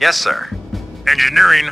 Yes, sir. Engineering.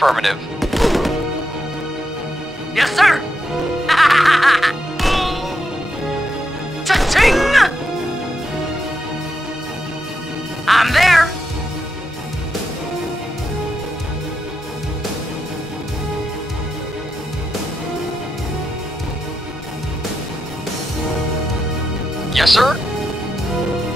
Affirmative.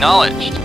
Acknowledged.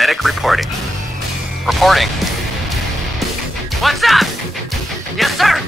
Medic reporting. Reporting. What's up? Yes, sir.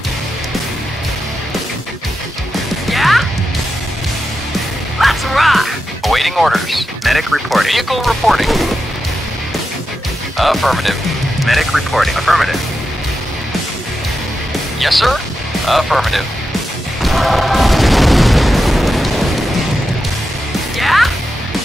Yeah? Let's rock. Awaiting orders. Medic reporting. Vehicle reporting. Affirmative. Medic reporting. Affirmative. Yes, sir. Affirmative. Yeah?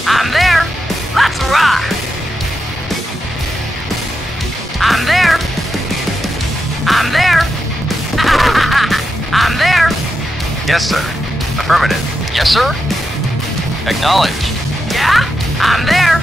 I'm there. Yes, sir. Affirmative. Yes, sir. Acknowledged. Yeah? I'm there.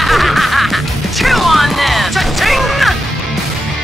Chew on this. Cha-ching!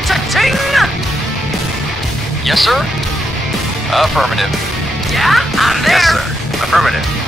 Cha-ching! Yes, sir. Affirmative. Yeah? I'm there. Yes, sir. Affirmative.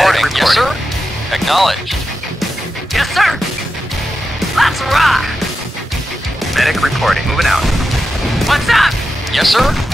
Reporting. Yes, sir. Acknowledged. Yes, sir! Let's rock! Medic reporting. Moving out. What's up? Yes, sir.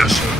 Yes, sir.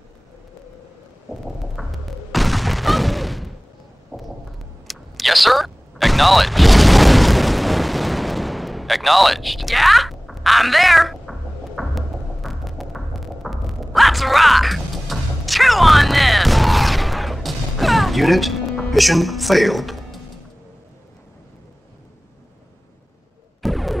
Yeah?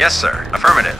Yes, sir. Affirmative.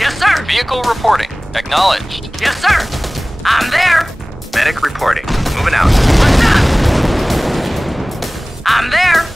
yes, sir. Vehicle reporting. Acknowledged. Yes, sir. I'm there. Medic reporting. Moving out. What's up? I'm there.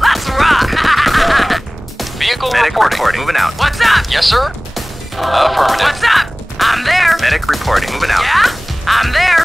Let's rock. Vehicle Medic reporting. reporting. Moving out. What's up? Yes, sir. Affirmative. What's up? I'm there. Medic reporting. Moving out. Yeah? I'm there.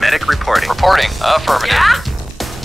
Medic reporting. Reporting. Affirmative. Yeah?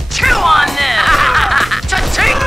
Chew on this! Cha-ching!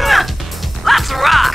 Let's rock!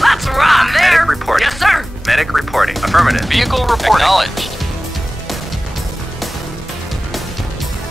Let's rock! There! Medic reporting. Yes, sir! Medic reporting. Affirmative. Vehicle reporting. Acknowledged.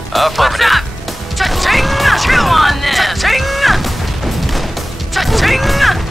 What's Affirmative. up? Cha-ching! Chew on this! Cha-ching! Cha-ching!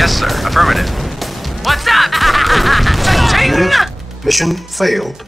Yes, sir. Affirmative. What's up? Cha-ching! Unit, mission failed.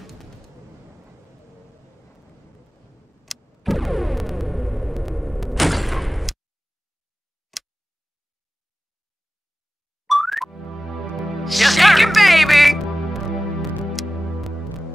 Yes, Shake it, baby!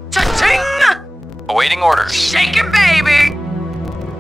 Cha-ching! Awaiting orders. Shake it, baby!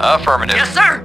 Affirmative. Yes, sir!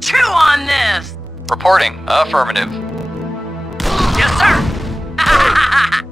Chew on this! Reporting. Affirmative. Yes, sir!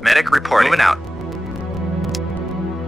Medic reporting. Moving out.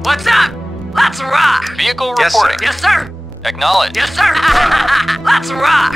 What's up? Let's rock! Vehicle Yes, sir. reporting. Yes, sir! Acknowledged. Yes, sir! Let's rock!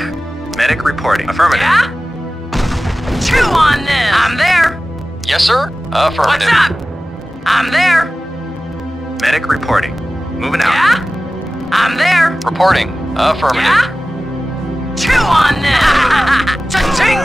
Medic reporting. Affirmative. Yeah? Chew on this! I'm there! Yes, sir. Affirmative. What's up? I'm there! Medic reporting. Moving out. Yeah? I'm there! Reporting. Affirmative. Yeah? Chew on this! Cha-ching!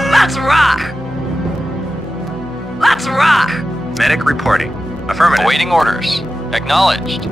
Medic reporting. Affirmative. Awaiting orders. Acknowledged.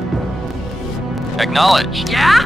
Acknowledged. Yeah?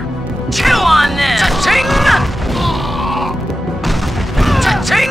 Chew on this! Cha-ching! Cha-ching!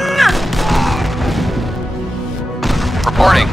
Reporting.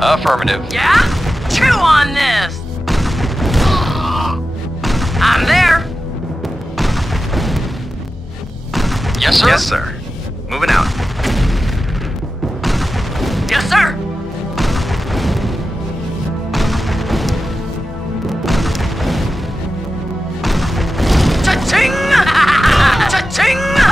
Affirmative. Yeah? Chew on this! I'm there! Yes, sir. Yes, sir. Moving out. Yes, sir!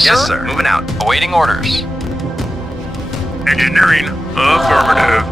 Yes, Yes, sir. sir. Moving out. Awaiting orders. Engineering. Affirmative.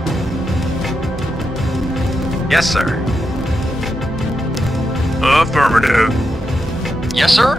Yes, sir. Affirmative. Yes, sir.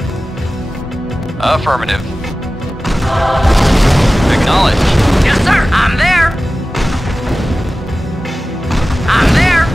Affirmative. Acknowledged. Yes, sir! I'm there! I'm there!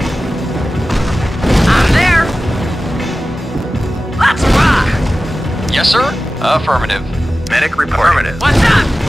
I'm there! Let's rock! Yes, sir. Affirmative. Medic reporting. Affirmative. What's up?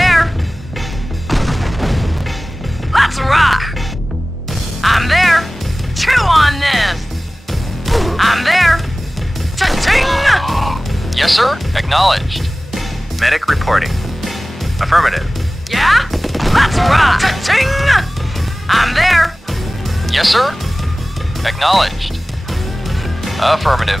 Affirmative.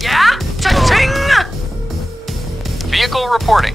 Yeah? Cha-ching! Vehicle reporting.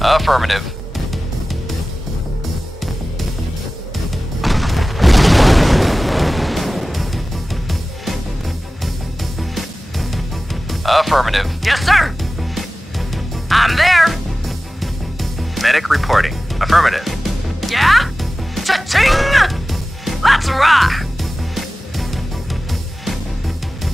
Affirmative. Affirmative. Yes, sir! I'm there! Medic reporting. Affirmative. Yeah? Cha-ching! Let's rock!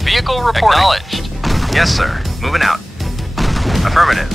Vehicle reporting. Acknowledged. Yes, sir. Moving out. Affirmative.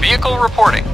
Vehicle reporting.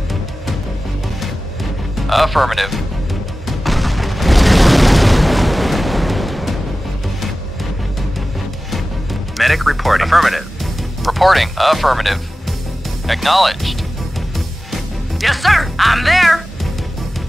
Affirmative. Medic reporting. Affirmative. Reporting. Affirmative. Acknowledged. Yes, sir! I'm there!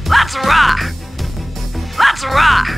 Let's rock! Let's rock!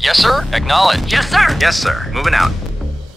Yes, sir. Acknowledge. Yes, sir! Yes, sir. Moving out.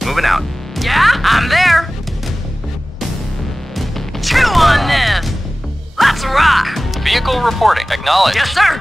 Moving out. Yeah, I'm there! Chew on this! Let's rock! Vehicle reporting. Acknowledged. Yes, sir!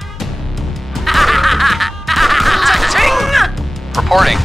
Cha-ching! Reporting.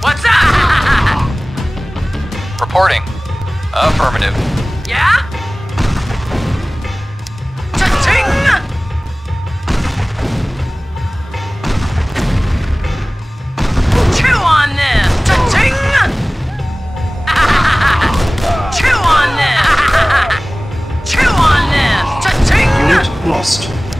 What's up? Reporting. Affirmative. Yeah?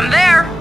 I'm there!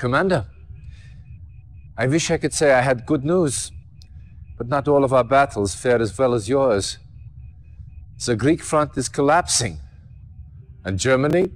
Commander, I wish I could say I had good news, but not all of our battles fared as well as yours. The Greek front is collapsing, and Germany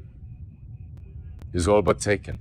is all but taken.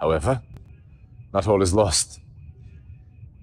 However, not all is lost.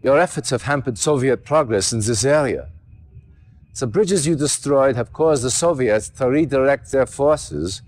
Your efforts have hampered Soviet progress in this area. The bridges you destroyed have caused the Soviets to redirect their forces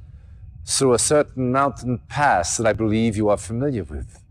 through a certain mountain pass that I believe you are familiar with.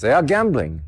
They are gambling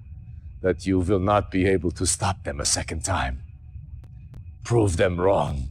that you will not be able to stop them a second time. Prove them wrong.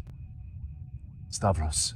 Stavros.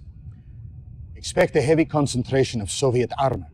Expect a heavy concentration of Soviet armor.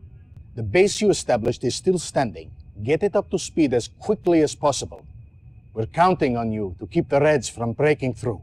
The base you established is still standing. Get it up to speed as quickly as possible. We're counting on you to keep the Reds from breaking through.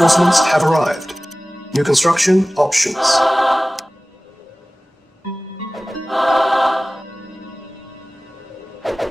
Reinforcements have arrived. New construction options.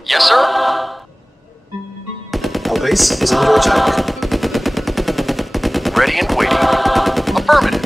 Yes, sir? Our base is under attack. Ready and waiting. Affirmative.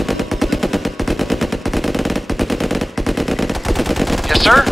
Yes, sir?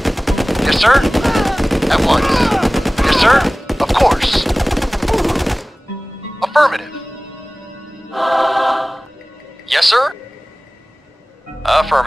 Yes, sir?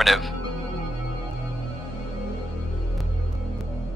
Affirmative.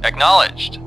Acknowledged.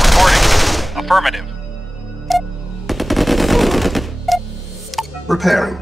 Reporting. Affirmative. Repairing.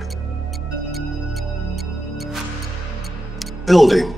Building.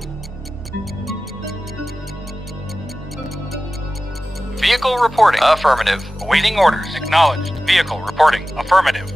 Vehicle reporting. Affirmative. Awaiting orders. Acknowledged. Vehicle reporting. Affirmative.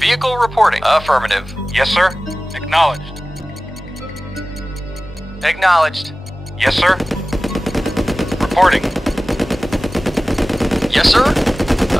Vehicle reporting. Affirmative. Yes, sir. Acknowledged. Acknowledged. Yes, sir. Reporting. Yes, sir.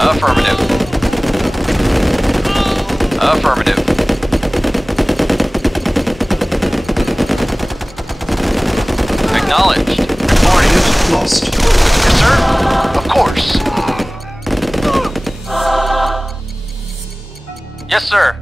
Affirmative. Affirmative. Acknowledged. Reporting. Lost. Yes, sir. Of course. Yes, sir.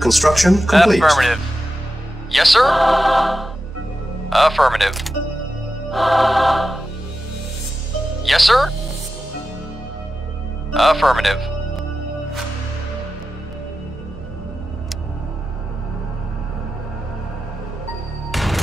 Construction complete. Affirmative. Yes, sir. Affirmative. Yes, sir. Affirmative.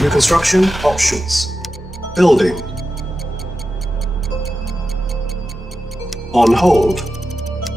New construction options. Building. On hold.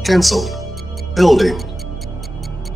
Cancel. Building.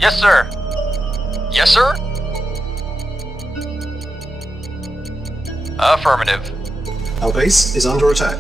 Yes, sir. Yes, sir. Affirmative. Our base is under attack.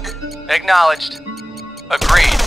Acknowledged. Agreed.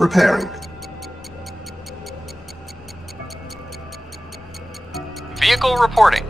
Repairing. Vehicle reporting.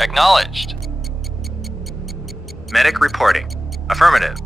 Acknowledged. Medic reporting. Affirmative.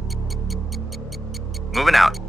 Moving out.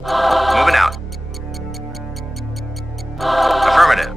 Moving out. Affirmative.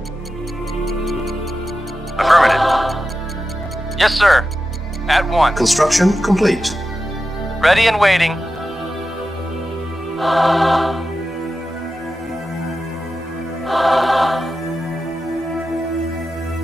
Affirmative. Yes, sir. At one. Construction complete. Ready and waiting.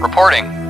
Reporting.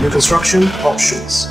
New construction options.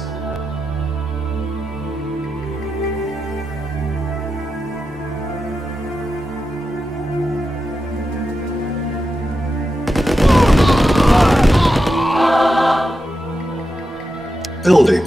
Building.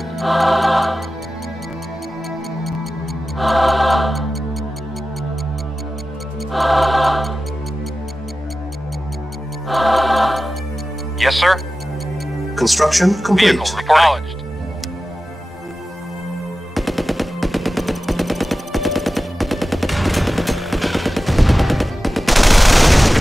Yes, sir. Construction complete. Vehicle acknowledged.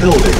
Building.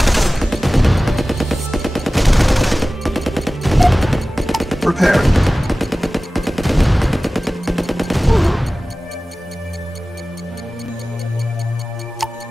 Repairing.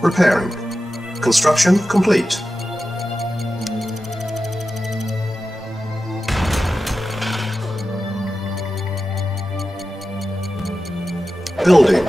Repairing. Construction complete. Building.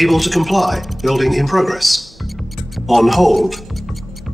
Unable to comply. Building in progress. On hold.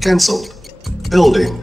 Cancelled. Building.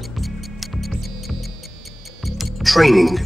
Training.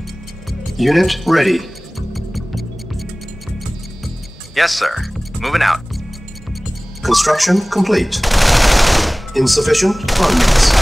Unit ready. Yes, sir. Moving out. Construction complete. Insufficient funds.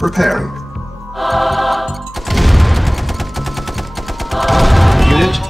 Repairing.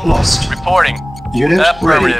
Lost. Reporting. Unit ready.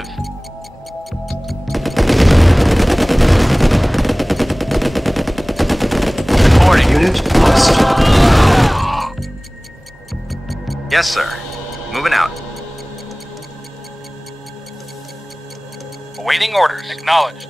Reporting. Unit lost. Yes, sir. Moving out. Awaiting orders. Acknowledged.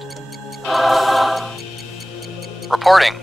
Reporting.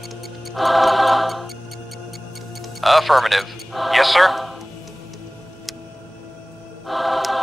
Affirmative. Yes, sir.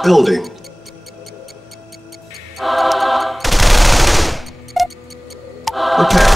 Building. Repair.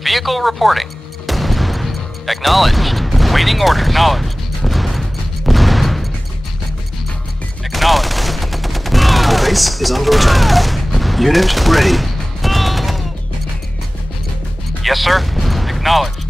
Vehicle reporting. Acknowledged. Waiting order. Acknowledged. Acknowledged. The base is under attack. Unit ready. Yes, sir. Acknowledged.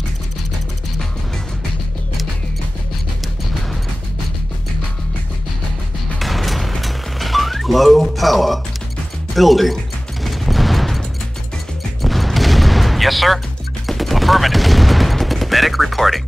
Low power. Building. Yes, sir. Affirmative. Medic reporting.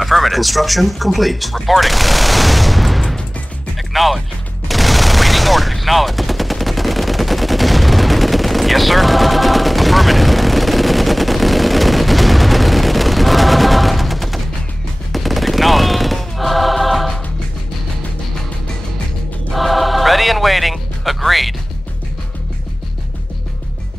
Affirmative. Construction complete. Reporting. Acknowledged. Waiting order. Acknowledged. Yes, sir.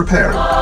Repairing.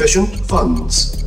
Insufficient funds.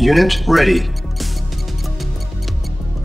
Unit ready.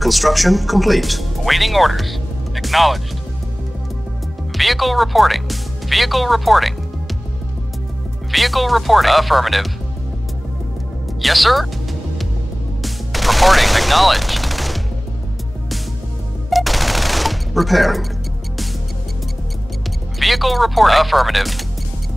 Construction complete. Awaiting orders. Acknowledged. Vehicle reporting. Vehicle reporting. Vehicle reporting. Affirmative. Yes, sir. Reporting. Acknowledged. Repairing. Vehicle reporting. Affirmative.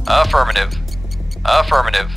Affirmative. Affirmative.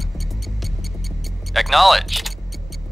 Acknowledged.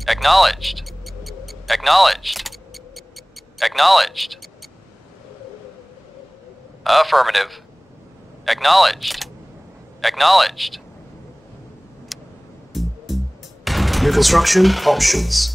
Acknowledged. Acknowledged. Acknowledged. Affirmative. Acknowledged. Acknowledged. New construction options.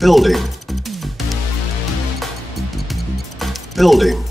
Building. Building.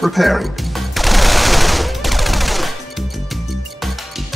Repairing.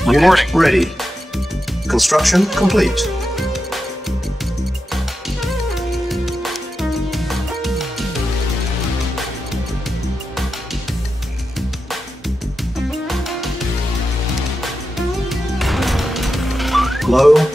Unit Reporting. ready. Construction complete.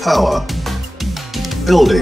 Power. Building.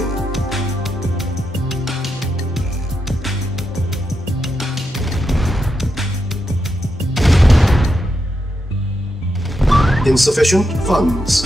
Insufficient funds.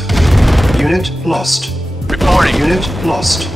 Unit lost. Reporting. Unit lost.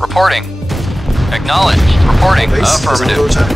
Reporting. Acknowledged. Reporting. Base is under Affirmative. attack.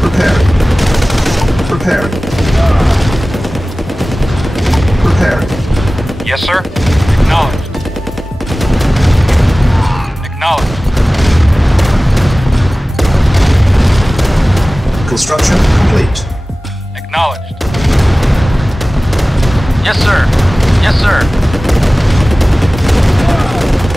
Preparing. Preparing. Yes, sir. Acknowledged. Acknowledged. Construction complete. Acknowledged. Yes, sir. Yes, sir.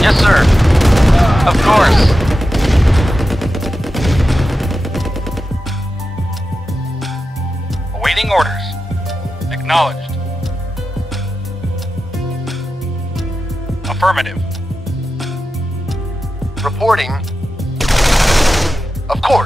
Yes, sir. Of course. Awaiting orders. Acknowledged.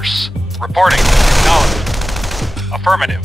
Course. Reporting. Acknowledged. Affirmative.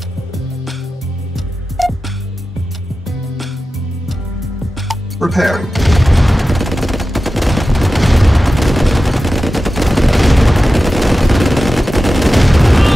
Repairing.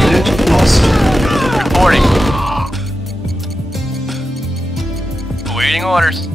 Unit lost. Reporting. Awaiting orders.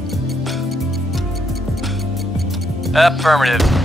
Affirmative.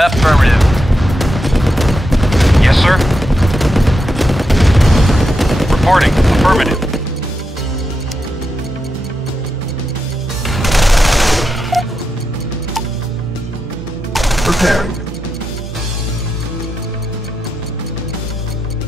Affirmative. Yes, sir. Reporting. Affirmative. Preparing.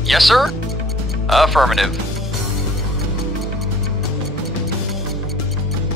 Yes, sir. Affirmative.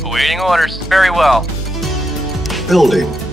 Awaiting orders. Very well. Building.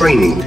Training.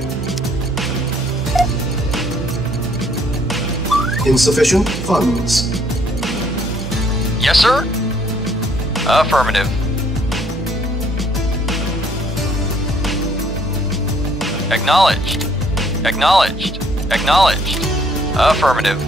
Insufficient funds. Yes, sir? Affirmative. Acknowledged. Acknowledged. Acknowledged. Affirmative.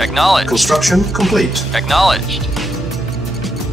Acknowledged. Construction complete. Acknowledged.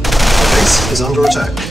The base is under attack.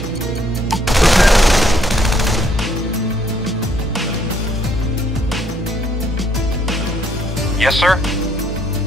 Yes, sir?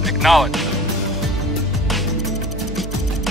Acknowledged.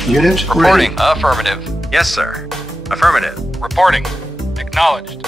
Unit Reporting. ready. Affirmative. Yes, sir. Affirmative. Reporting. Acknowledged.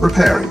Repairing.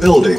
Building.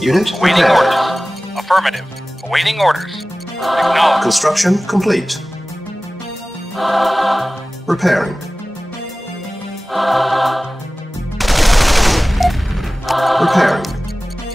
Unit Waiting prepared. orders. Affirmative. Awaiting orders. Acknowledged. Construction complete. Repairing. Repairing.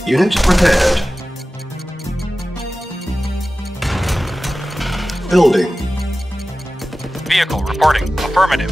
Unit repaired. Building. Vehicle reporting. Affirmative.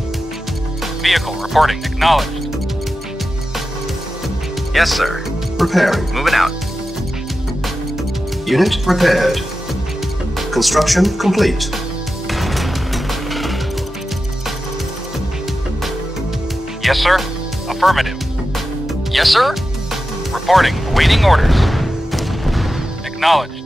Vehicle reporting. Acknowledged. Yes, sir. Repairing. Moving out. Unit repaired. Construction complete. Yes, sir. Affirmative. Yes, sir. Reporting. Awaiting orders. Acknowledged. Acknowledged.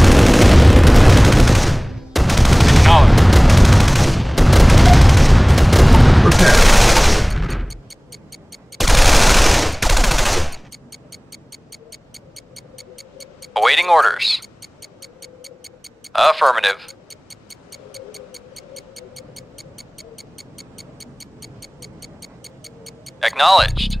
Acknowledged.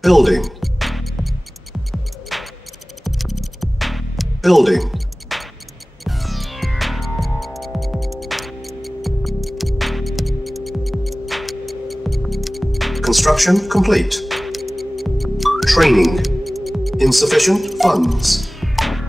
Building. Building. Construction complete. Training. Insufficient funds.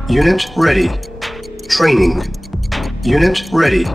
Unit ready. Training. Unit ready.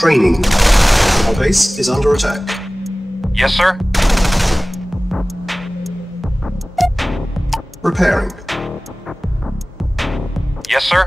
Training. Our base is under attack. Yes, sir. Repairing. Yes, sir.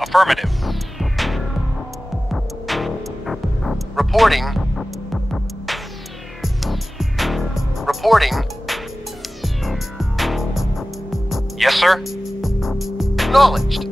Affirmative. Reporting. Reporting. Yes, sir. Acknowledged.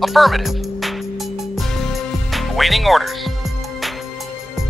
Affirmative. Awaiting orders.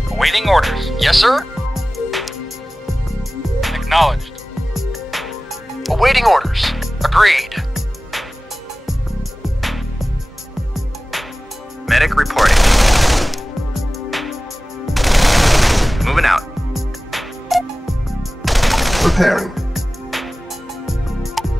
Awaiting orders. Yes, sir. Acknowledged. Awaiting orders. Agreed. Medic reporting. Moving out. Repairing.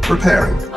Repairing.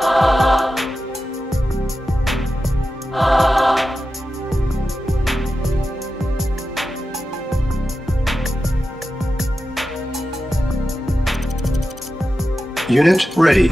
Unit ready.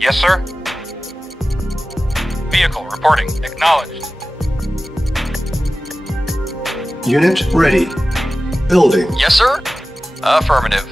Yes, sir. Vehicle reporting. Acknowledged. Unit ready. Building. Yes, sir. Affirmative.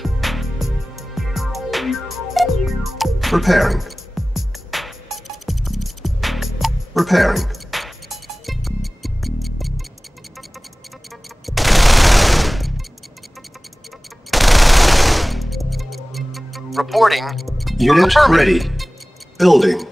Repairing. Repairing. Reporting. Unit ready. Building.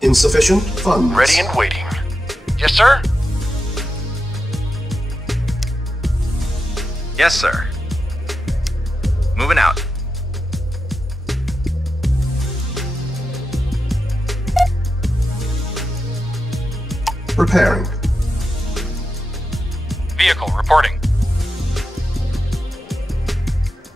Insufficient funds. Ready and waiting. Yes, sir. Yes, sir.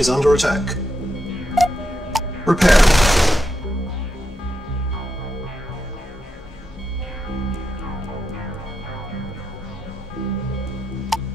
Is under attack. Repair.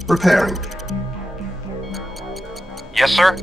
Repairing. Yes, sir.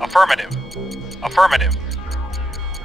Affirmative. Affirmative.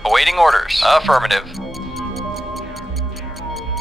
Awaiting orders. Affirmative.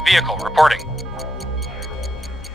Vehicle reporting.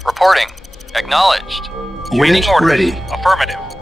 Reporting. Acknowledged. Waiting Unit orders. ready. Affirmative.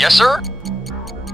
Yes, sir.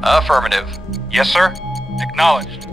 Affirmative. Yes, sir. Acknowledged.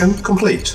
Construction complete.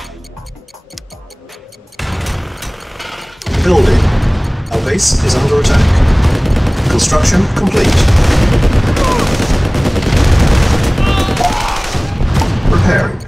Building. Our base is under attack. Construction complete. Repairing.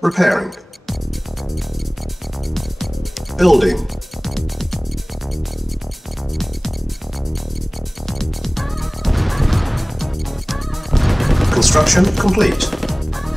Repairing. Building. Construction complete.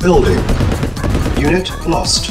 Building. Unit lost.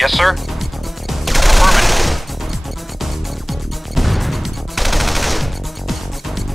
Yes, sir. Affirmative.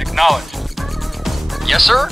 Acknowledged. Yes, sir.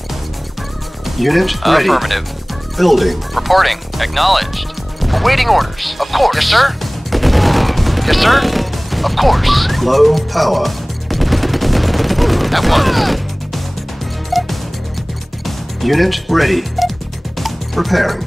Unit ready. Affirmative. Building. Reporting. Acknowledged. Awaiting orders. Of course. Yes, sir. Yes, sir. Of course. Low power. At once. Unit ready. Repairing.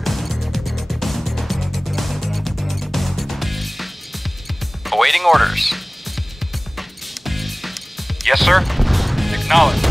Awaiting orders. Yes, sir. Acknowledged.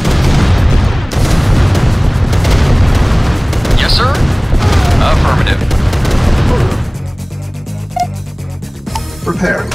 Yes, sir. Affirmative. Repairing.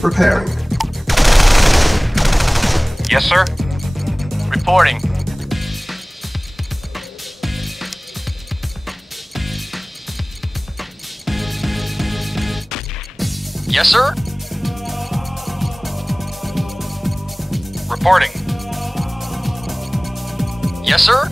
Repairing. Yes, sir. Reporting. Yes, sir. Reporting. Yes, sir.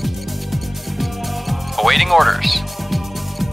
Awaiting orders.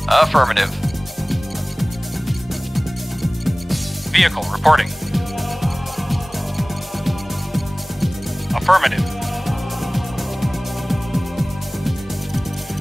Affirmative. Vehicle reporting. Affirmative.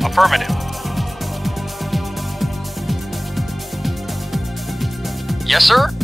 Affirmative. Yes, sir.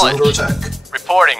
Our is under attack. Reporting.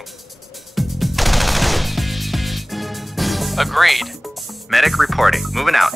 Agreed. Medic reporting. Moving out.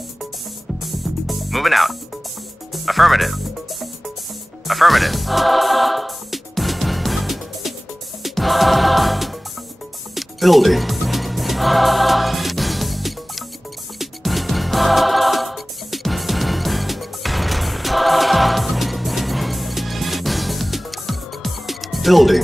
Building.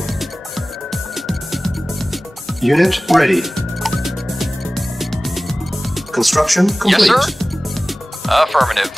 Unit ready. Construction complete. Yes, sir. Affirmative.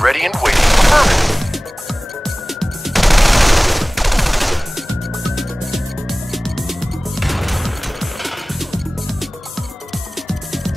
Ready and waiting. Affirmative.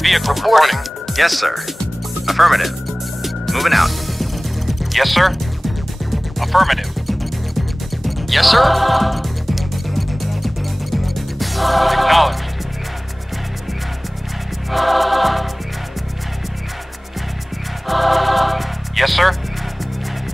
Vehicle Reporting. reporting. Yes, sir. Affirmative. Moving out. Yes, sir. Affirmative. Yes, sir. Acknowledged. Yes, sir.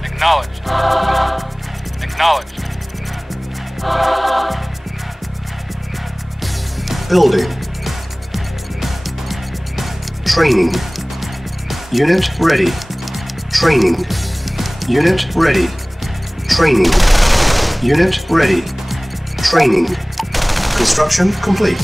Acknowledged. Acknowledged. Building. Training. Unit ready. Training. Unit ready. Training. Unit ready. Training. Construction complete.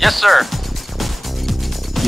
Yes, sir.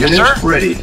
Unit sir. ready.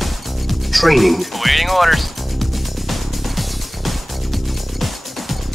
Training. Awaiting orders.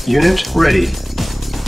Unit ready.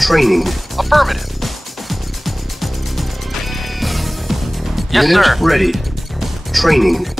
Training. Affirmative. Yes, Unit sir. ready. Training.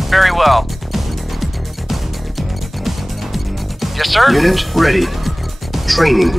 Sir. Unit ready. Training.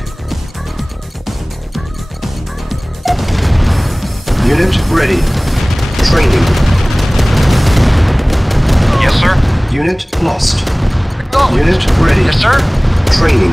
Unit ready. Training. Yes, sir. Unit lost. Acknowledged. Unit ready. Yes, sir. Training.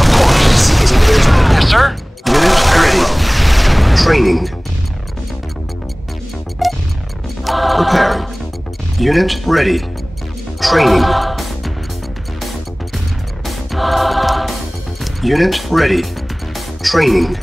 Of course. Yes, sir. Unit ready. Training. Preparing. Unit ready. Training. Unit ready. Training.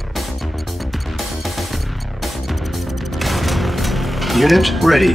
Unit ready.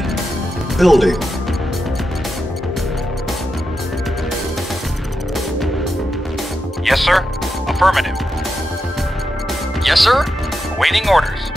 Building. Yes, sir. Affirmative. Yes, sir. Awaiting orders.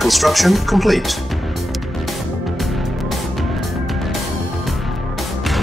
Construction complete.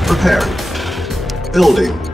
Preparing. Building.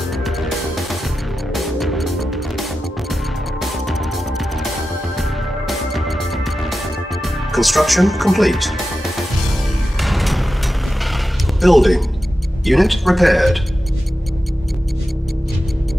Construction complete. Building. Unit repaired.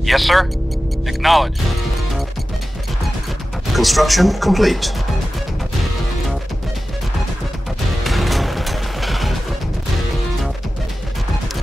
Yes, sir. Acknowledged. Construction complete.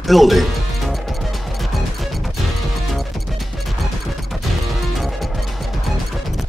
Building.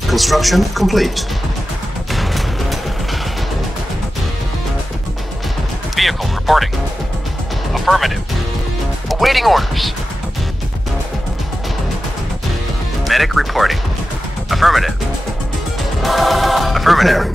Construction complete. Reporting. Affirmative. Awaiting orders. Medic reporting. Affirmative. Affirmative. Repairing.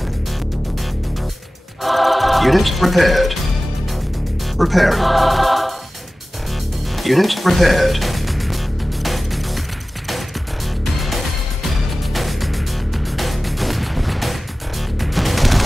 Unit prepared. Repairing. Unit prepared.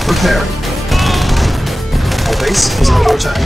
Repairing. Our base is under attack.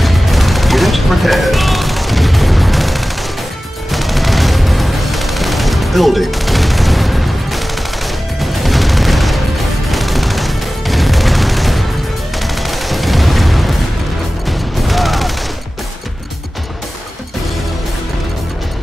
Unit repaired. Building.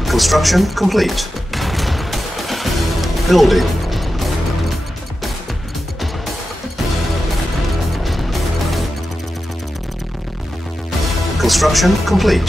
Construction complete. Building. Construction complete.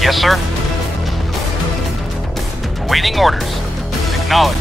Yes, sir. Awaiting orders. Acknowledged.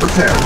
Prepared.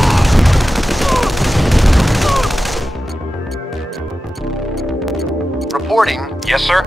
Reporting. Yes, sir.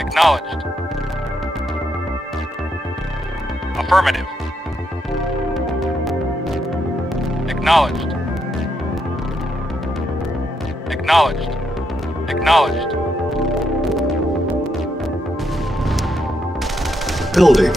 Acknowledged. Affirmative. Acknowledged. Acknowledged. Acknowledged. Building.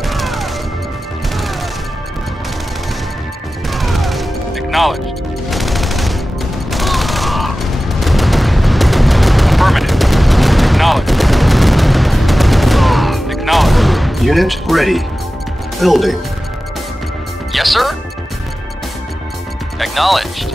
Acknowledged. Affirmative. Acknowledged. Acknowledged. Unit ready. Building. Yes, sir. Acknowledged.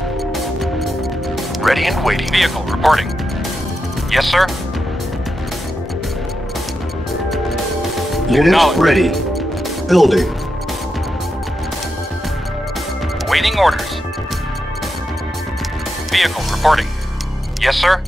Ready and waiting. Vehicle reporting. Yes, sir. Unit ready. Building. Waiting orders. Vehicle reporting. Yes, sir?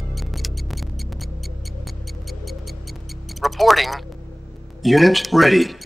Reporting. Unit ready.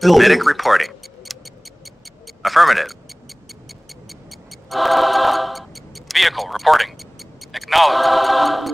Building. Medic reporting. Affirmative. Vehicle reporting. Acknowledged.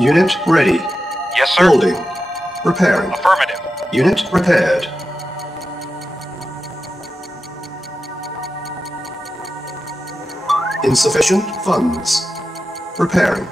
Unit ready. Yes, sir? Building. Repairing. Affirmative. Unit repaired. Insufficient funds. Repairing.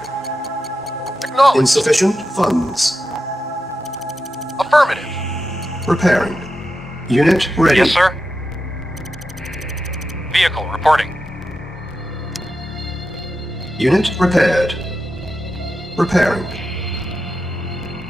Acknowledged. Insufficient funds. Affirmative. Repairing. Unit ready. Yes, sir? Vehicle reporting. Unit repaired. Repairing.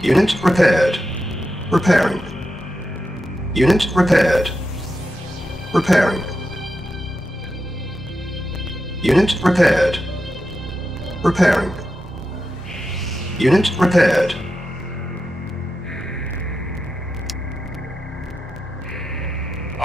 Unit repaired. Repairing. Unit repaired. Repairing. Unit repaired. Repairing. Unit repaired.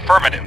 Affirmative.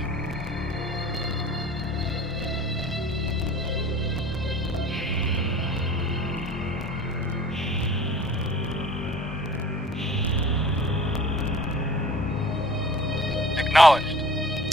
Acknowledged.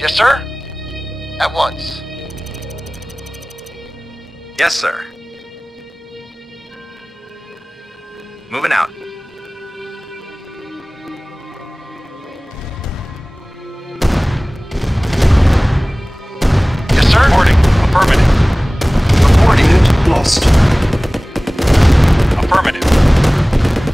Yes, sir? At once. Yes, sir.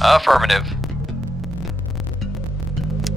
Affirmative.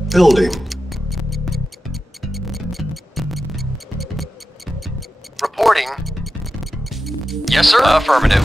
Building. Reporting. Yes, sir. Affirmative.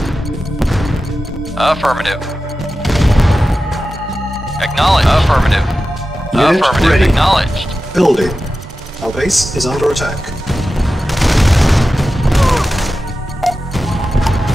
Affirmative. Acknowledge. Affirmative. Unit Affirmative. ready. Acknowledged. Building. Our base is under attack.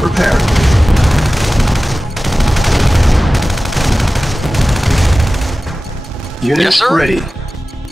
Repairing. Unit Yes, sir. ready.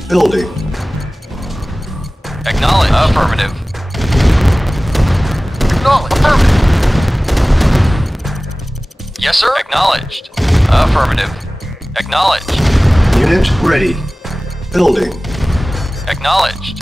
Building. Acknowledge. Affirmative. Acknowledged. Affirmative. Yes, sir. Acknowledged. Affirmative. Acknowledged. Unit ready. Building. Acknowledged.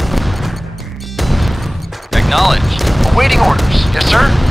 Acknowledged. Awaiting orders. Yes, sir?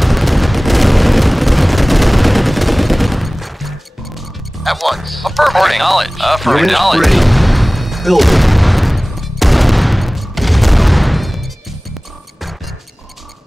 At once. Affirmative. Acknowledged. Affirmative. Unit Acknowledged. ready. Building.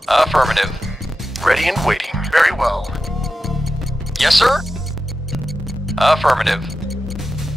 Affirmative. Ready and waiting. Very well. Yes, sir. Affirmative.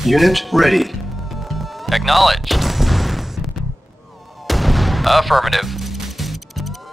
Unit ready. Acknowledged. Affirmative.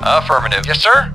Affirmative. Yes, sir?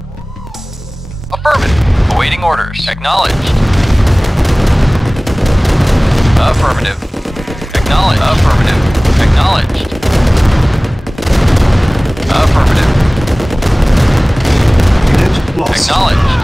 Affirmative. Awaiting orders. Acknowledged. Affirmative. Acknowledged. Affirmative. Acknowledged. Affirmative. Unit lost. Acknowledged.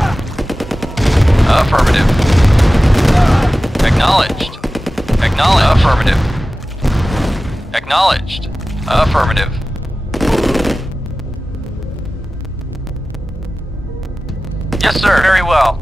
Affirmative. Acknowledged. Acknowledged. Affirmative. Acknowledged. Affirmative. Yes, sir. Very well.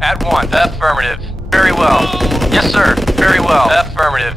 At once. Affirmative. Very well. Yes, sir. Very well. Affirmative.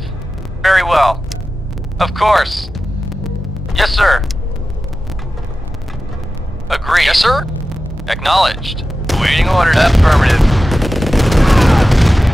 Very well. Of course. Yes, sir. Agreed. Yes, sir. Acknowledged. Waiting orders. Affirmative.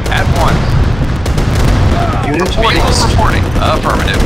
At once. Unit Reporting. lost. Reporting. Affirmative.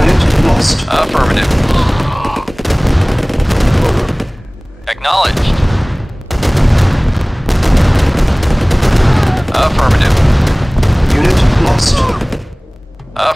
Unit lost. Affirmative. Acknowledged.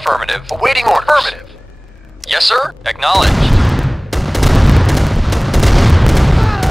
Affirmative. Awaiting orders. Affirmative. Yes, sir. Acknowledged.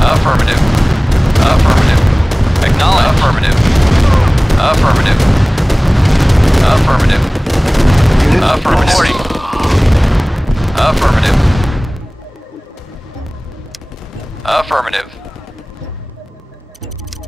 Affirmative. Affirmative. Acknowledge. Affirmative. Affirmative. Unit Affirmative. lost. Affirmative. Affirmative.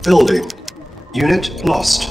Building. Unit lost.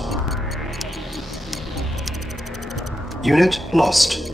Unit lost.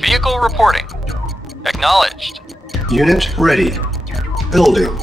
Vehicle reporting. Acknowledged. Unit ready. Building.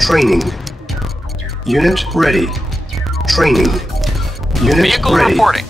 Training. Unit ready. Training. Unit Vehicle ready. reporting.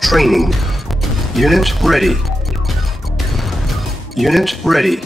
Training. Unit ready. Unit ready.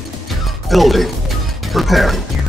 Building. Preparing.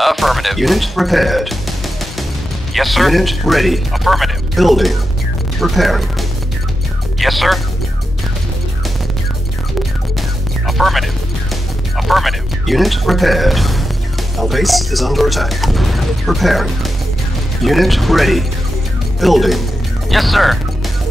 Affirmative. Unit prepared. Yes, sir. Unit ready. Affirmative. Building. Preparing. Yes, sir. Affirmative. Affirmative. Unit prepared. Our base is under attack. Preparing. Unit ready. Building. Yes, sir.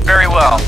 Very well.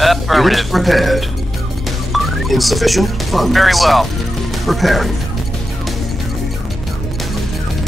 Affirmative. Unit prepared. Insufficient funds. Very well. Preparing.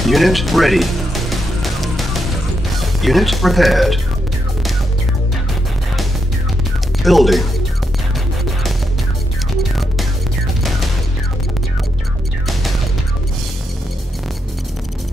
Unit ready. Unit prepared. Building.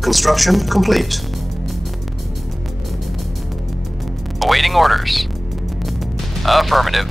Construction complete. Awaiting orders. Affirmative.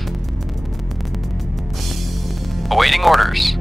Awaiting orders.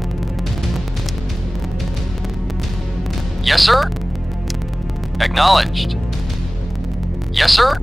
Yes, sir. Acknowledged. Yes, sir.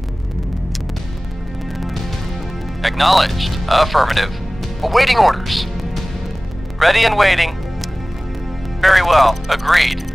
Acknowledged. Affirmative. Awaiting orders. Ready and waiting. Very well. Agreed.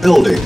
Building.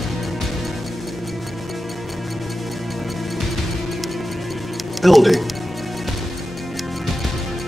Building.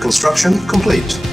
Construction complete.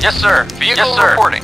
Yes, sir. Vehicle yes, sir. reporting.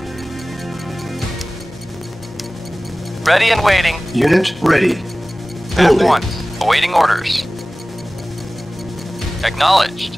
Ready and waiting. Unit ready. At Building. once. Awaiting orders. Acknowledged.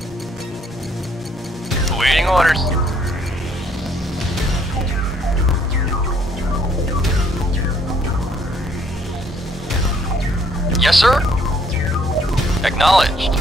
Awaiting orders. Yes, sir. Acknowledged.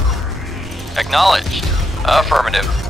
Acknowledged. Affirmative.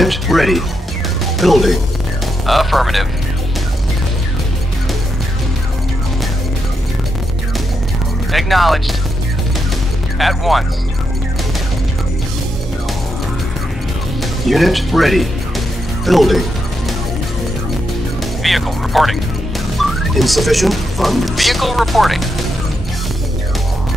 Unit ready. Building. Affirmative. Acknowledged. At once. Unit ready. Building. Vehicle reporting. Insufficient funds. Vehicle reporting.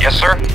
Yes, sir.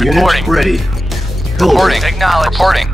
Unit reporting. ready. Building. Reporting. Acknowledged. Reporting.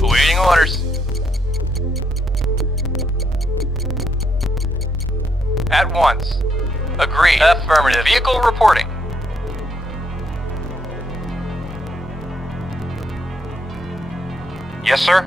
Awaiting orders. At once. Agreed. Affirmative. Vehicle reporting. Yes, sir.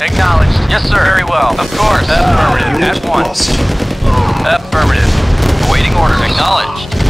Acknowledged. Yes, sir. Very well. Of course. Affirmative. Unit At once. lost. Affirmative. Awaiting orders. Acknowledged.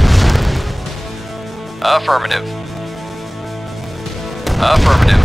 Affirmative. Affirmative.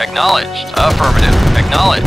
Acknowledged. Affirmative. Acknowledged.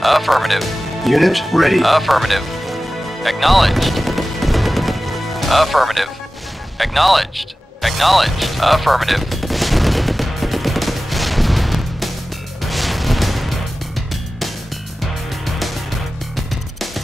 Affirmative. Unit ready. Affirmative. Acknowledged. Affirmative. Acknowledged. Acknowledged. Affirmative.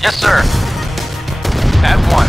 Yes, sir. At once.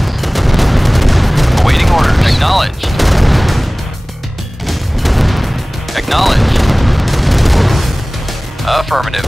Awaiting orders. Acknowledged. Acknowledged. Affirmative.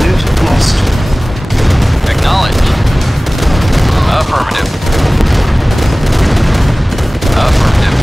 Unit lost. Acknowledged. Affirmative. Affirmative.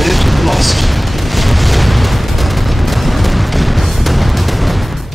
Unit lost.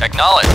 Acknowledge.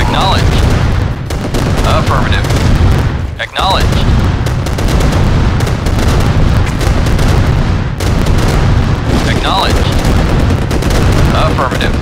Acknowledge. Affirmative. Acknowledge. Acknowledge. Affirmative.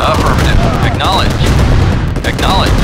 Affirmative. Acknowledge. Acknowledge.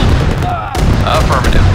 Affirmative.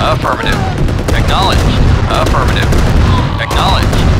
Affirmative. Acknowledge. Affirmative. Acknowledge.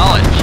Acknowledged.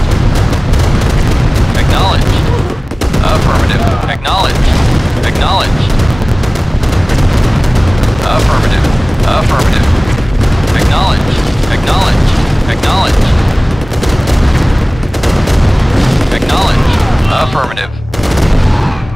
Affirmative. Affirmative. Acknowledged. Acknowledged. Acknowledged. Acknowledged. Affirmative. Affirmative.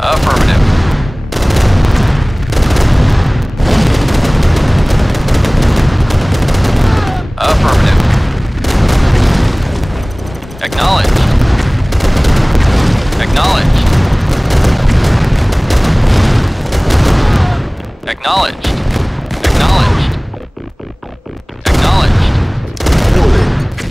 Affirmative.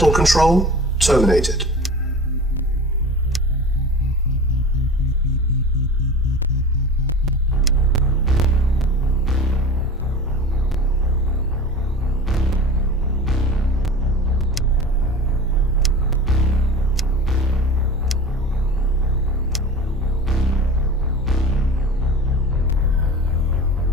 Control terminated.